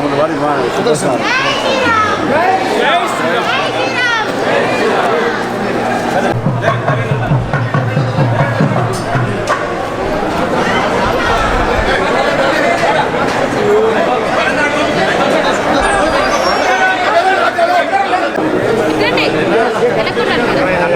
వెనక్కున్నారు కదా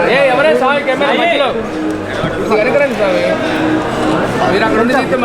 ఏ ఎవరైనా స్వామి కెమెరా మీరు అక్కడ ఉండి తీస్తే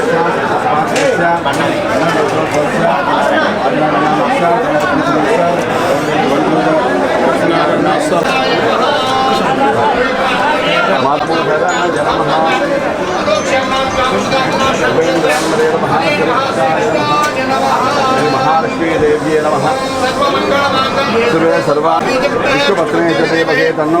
विश्वपत्ने च देवके तन्नो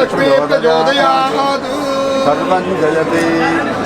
लक्ष्मी प्रचोदयात् सर्वं जयति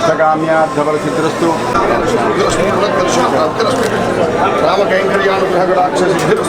सकाम्यार्थफलसिद्धिरस्तु रामकैङ्कर्यानुग्रहगणाक्षसिद्धिरस्तु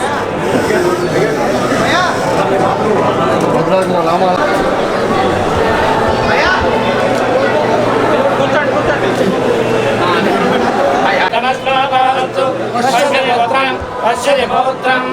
राम పశ్యపౌత్రం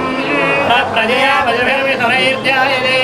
ప్రజయా వజభిర్మిథునైర్ధ్యాయతే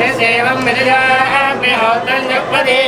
యస్యేవం విజయాగ్నిహోత్రం జపదే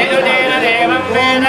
యజుదేన దేవం వేద.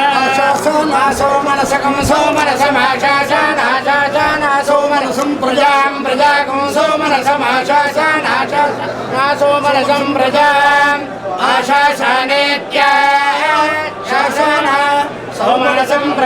సోమనసకం సోమనసమాశాసనాశాసనాసోమనసం ప్రజాం ప్రజాకం సోమనసమాశాసనాశాసనాసోమనసం ప్రజాం.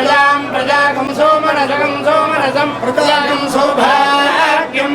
ప్రజాం ప్రజాకం సోమనసకం సోమనసం ప్రజాకం సౌభాగ్యం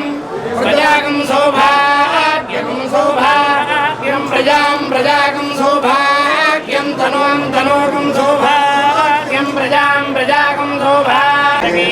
ప్రజాకం సౌభాగ్యం సౌభాగ్యం ప్రజాం ప్రజాకం సౌభాగ్యం తనోం తనోకం సౌభాగ్యం ప్రజాం ప్రజాకం సౌభాగ్యం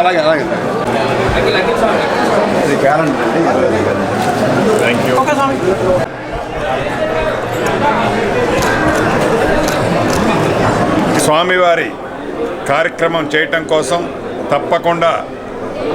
అలాగే అలాగే. ఇది క్యాలెండర్ అండి స్వామివారి కార్యక్రమం చేయటం కోసం తప్పకుండా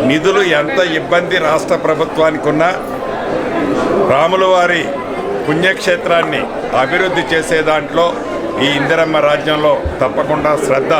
నిధులు ఎంత ఇబ్బంది రాష్ట్ర ప్రభుత్వానికి ఉన్నా రాముల వారి పుణ్యక్షేత్రాన్ని అభివృద్ధి చేసే దాంట్లో ఈ ఇందిరమ్మ రాజ్యంలో తప్పకుండా శ్రద్ధ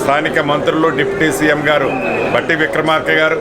స్థానిక మంత్రులు డిప్యూటీ సీఎం గారు బట్టి విక్రమార్క గారు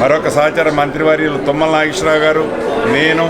మరొక సహచర మంత్రివర్యులు తుమ్మల నాగేశ్వరరావు గారు నేను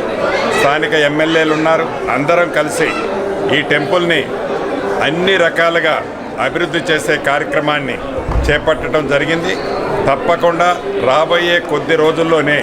స్థానిక ఎమ్మెల్యేలు ఉన్నారు అందరం కలిసి ఈ టెంపుల్ని అన్ని రకాలుగా అభివృద్ధి చేసే కార్యక్రమాన్ని చేపట్టడం జరిగింది. తప్పకుండా రాబోయే కొద్ది రోజుల్లోనే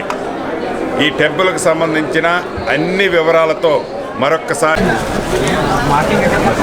ఈ టెంపుల్కి సంబంధించిన అన్ని వివరాలతో మరొక్కసారి.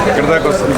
ఇక్కడ దాకా వస్తుంది.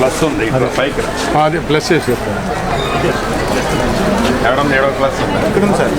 ప్లస్ ఉంది పైకి. అది ప్లస్ చేసి చెప్పండి ఎక్కడ ఏడో ప్లస్ ఉంది? ఇక్కడ ఉంది సార్.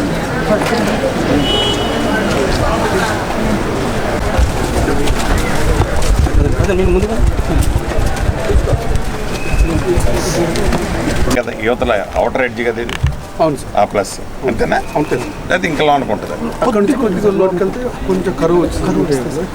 కదా యువతల అవుటర్ ఎడ్జ్ కదా ఇది. అవును సార్. ఆ ప్లస్. అంతేనా? అంతే. అది ఇంకా లోనికి ఉంటుంది? కొద్దిగా లోటుకి వెళ్తే కొంచెం కరువు వచ్చింది.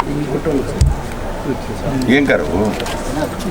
ఏం కరువు?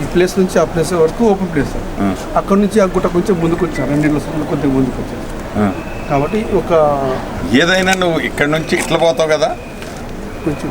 ఈ ప్లేస్ నుంచి ఆ ప్లేస్ వరకు ఓపెన్ ప్లేస్. అక్కడ నుంచి ఆ గుట్ట కొంచెం ముందుకు వచ్చాను రెండేళ్ళ సార్లు కొద్దిగా ముందుకు వచ్చాను. కాబట్టి ఒక ఏదైనా నువ్వు ఇక్కడ నుంచి ఇట్లా పోతావు కదా? కొంచెం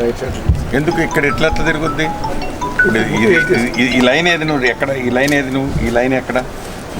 రైట్ సైడ్. ఎందుకు ఇక్కడ ఇట్లా ఎట్లా తిరుగుద్ది? ఈ లైన్ ఏది నువ్వు? ఎక్కడ? ఈ లైన్ ఏది నువ్వు? ఈ లైన్ ఎక్కడ?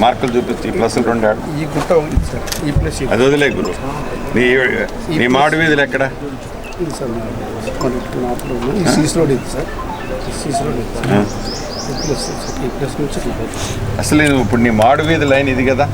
మార్కులు చూపించి ఈ ప్లస్లు రెండు ఈ గుట్ట ఉంది సార్. ఈ ప్లేస్. అది వదిలే గురు. నీ నీ మాడు వీధులు ఎక్కడ. అసలు ఇప్పుడు నీ మాడు వీధి లైన్ ఇది కదా?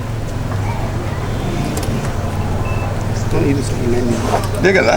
ఇదే కదా?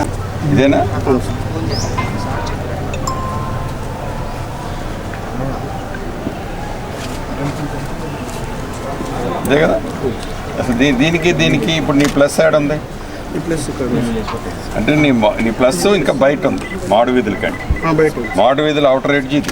ఇదేనా? ఇదే కదా? అసలు దీ దీనికి దీనికి ఇప్పుడు నీ ప్లస్ సైడ్ ఉంది? ఈ ప్లేస్ ఇక్కడ ఉంది. అంటే నీ నీ ప్లస్ ఇంకా బయట ఉంది మాడు వీధుల కంటే. మాడు వీధుల అవుటర్ ఎడ్జ్ ఇది.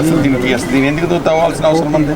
అసలు దీనికి అసలు దీని ఎందుకు తవ్వాల్సిన అవసరం ఉంది?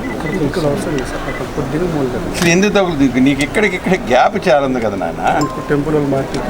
అసలు ఎందుకు తగులుతుంది నీకు ఇక్కడికి ఇక్కడ గ్యాప్ చాలంది కదా నాన్న? టెంపుల్ మార్కెట్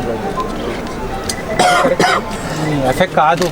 ఎఫెక్ట్ కాదు.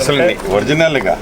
అసలు ఒరిజినల్గా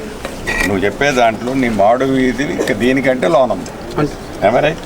నువ్వు చెప్పే దాంట్లో నీ మాడు వీధి ఇంకా దీనికంటే లోన్ ఉంది. right?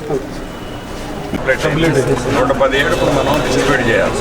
నూట పదిహేడు ఇప్పుడు మనం డిస్ట్రిబ్యూట్ చేయాలి.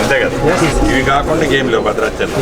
అంతే కదా? ఇవి కాకుండా గేమ్ లేవు భద్రాచలం.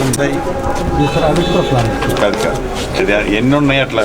కాదు కాదు. ఇది ఎన్ని ఉన్నాయి అట్లా?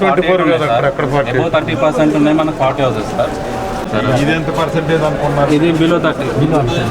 ట్వంటీ ఫోర్ అక్కడ థర్టీ పర్సెంట్ ఉన్నాయి మనకు ఫార్టీ హౌసెస్ సార్. ఇది ఎంత పర్సెంటేజ్ అనుకున్నారు? ఇది బిలో థర్టీ.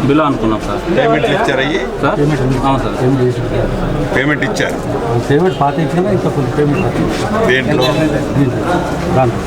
బిలో అనుకున్నాం సార్. పేమెంట్లు ఇచ్చారు అయ్యి సార్? అవును సార్. పేమెంట్ ఇచ్చారు. పేమెంట్ పాత ఇచ్చినా ఇంకా కొంచెం పేమెంట్ దేంట్లో? దాంట్లో.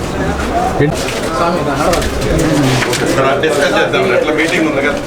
డిస్కస్ చేద్దాం. ఎట్లా మీటింగ్ ఉంది కదా.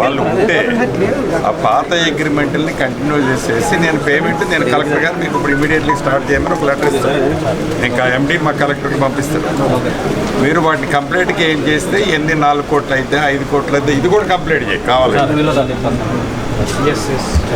వాళ్ళు ఉంటే ఆ పాత అగ్రిమెంట్ని కంటిన్యూ చేసేసి నేను పేమెంట్ నేను కలెక్టర్ గారు మీకు ఇప్పుడు ఇమీడియట్లీ స్టార్ట్ చేయమని ఒక లెటర్ ఇస్తాను. ఇంకా ఎండి మా కలెక్టర్కి పంపిస్తాను. మీరు వాటిని కంప్లైంట్కి ఏం చేస్తే ఎన్ని నాలుగు కోట్లు అయితే ఐదు కోట్లు అయితే ఇది కూడా కంప్లైంట్ చేయి కావాలి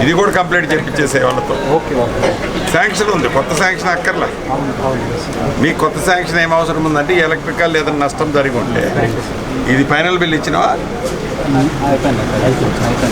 ఇది కూడా కంప్లీట్ చేయించేసే వాళ్ళతో. శాంక్షన్ ఉంది కొత్త శాంక్షన్ అక్కర్లా. మీకు కొత్త శాంక్షన్ ఏం అవసరం ఉందంటే ఎలక్ట్రికల్ ఏదైనా నష్టం జరిగి ఉంటే. ఇది ఫైనల్ బిల్ ఇచ్చినావా?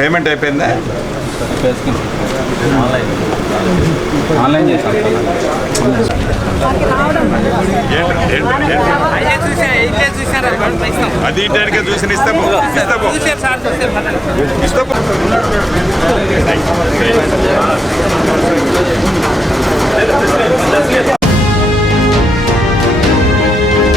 పేమెంట్ అయిపోయిందా ఆన్లైన్ ఏంటి? అది ఇంటికే చూసిన ఇస్తాము. ఇస్తాము. ఇస్తాము.